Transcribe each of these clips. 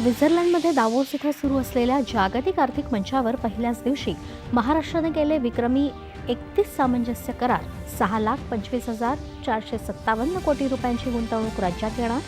स्वित्झर्लंडमध्ये दावोस इथं सुरू असलेल्या जागतिक आर्थिक मंचावर पहिल्याच दिवशी महाराष्ट्राने केले विक्रमी एकतीस सामंजस्य करार. सहा लाख पंचवीस हजार चारशे सत्तावन्न कोटी रुपयांची गुंतवणूक राज्यात येणार.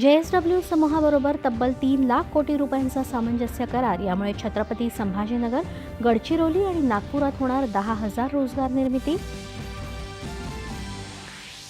जेएसडब्ल्यू समूहाबरोबर तब्बल तीन लाख कोटी रुपयांचा सामंजस्य करार. यामुळे छत्रपती संभाजीनगर गडचिरोली आणि नागपुरात होणार दहा हजार रोजगार निर्मिती.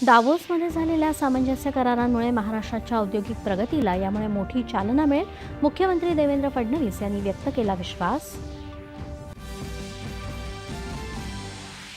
दावोसमध्ये झालेल्या सामंजस्य करारांमुळे महाराष्ट्राच्या औद्योगिक प्रगतीला यामुळे मोठी चालना मिळेल. मुख्यमंत्री देवेंद्र फडणवीस यांनी व्यक्त केला विश्वास.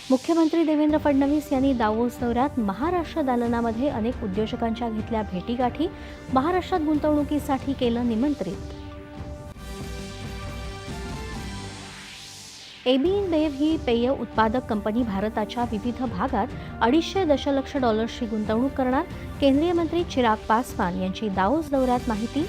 मुख्यमंत्री देवेंद्र फडणवीस यांनी दावोस दौऱ्यात महाराष्ट्र दालनामध्ये अनेक उद्योजकांच्या घेतल्या भेटीगाठी महाराष्ट्रात गुंतवणुकीसाठी केलं निमंत्रित. एबीन बेव ही पेय उत्पादक कंपनी भारताच्या विविध भागात अडीचशे दशलक्ष डॉलर्सची गुंतवणूक करणार केंद्रीय मंत्री चिराग पासवान यांची दाओस दौऱ्यात माहिती.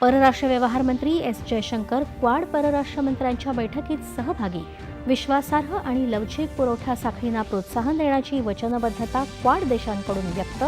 परराष्ट्र व्यवहार मंत्री एस जयशंकर क्वाड परराष्ट्र मंत्र्यांच्या बैठकीत सहभागी. विश्वासार्ह आणि लवचिक पुरवठा साखळींना प्रोत्साहन देण्याची वचनबद्धता क्वाड देशांकडून व्यक्त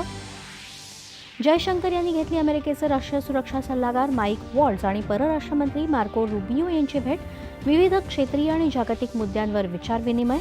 जयशंकर यांनी घेतली अमेरिकेचे राष्ट्रीय सुरक्षा सल्लागार माईक वॉल्ट्स आणि परराष्ट्रमंत्री मार्को रुबियो यांची भेट. विविध क्षेत्रीय आणि जागतिक मुद्द्यांवर विचारविनिमय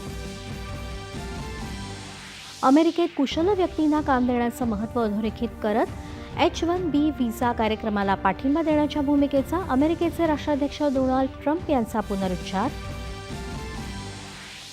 अमेरिकेत कुशल व्यक्तींना काम देण्याचं महत्त्व अधोरेखित करत एच वन बी व्हिसा कार्यक्रमाला पाठिंबा देण्याच्या भूमिकेचा अमेरिकेचे राष्ट्राध्यक्ष डोनाल्ड ट्रम्प यांचा पुनरुच्चार.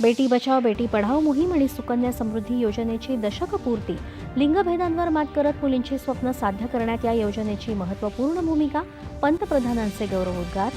बेटी बचाव बेटी पढाओ मोहीम आणि सुकन्या समृद्धी योजनेची दशकपूर्ती. लिंगभेदांवर मात करत मुलींची स्वप्न साध्य करण्यात या योजनेची महत्त्वपूर्ण भूमिका पंतप्रधानांचे गौरवोद्गार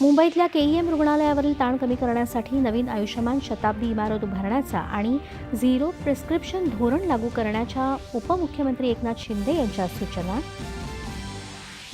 मुंबईतल्या केईएम रुग्णालयावरील ताण कमी करण्यासाठी नवीन आयुष्यमान शताब्दी इमारत उभारण्याचा आणि झिरो प्रिस्क्रिप्शन धोरण लागू करण्याच्या उपमुख्यमंत्री एकनाथ शिंदे यांच्या सूचना.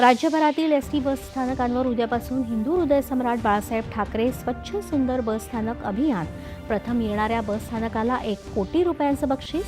राज्यभरातील एस टी बस स्थानकांवर उद्यापासून हिंदू हृदय सम्राट बाळासाहेब ठाकरे स्वच्छ सुंदर बस स्थानक अभियान. प्रथम येणाऱ्या बस स्थानकाला एक कोटी रुपयांचं बक्षीस.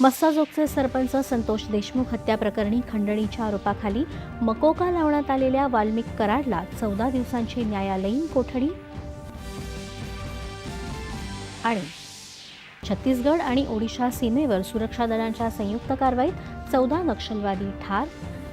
मस्साजोगचे सरपंच संतोष देशमुख हत्या प्रकरणी खंडणीच्या आरोपाखाली मकोका लावण्यात आलेल्या वाल्मिक कराडला चौदा दिवसांची न्यायालयीन कोठडी आणि छत्तीसगड आणि ओडिशा सीमेवर सुरक्षा दलांच्या संयुक्त कारवाईत चौदा नक्षलवादी ठार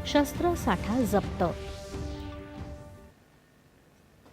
शस्त्र साठा जप्त.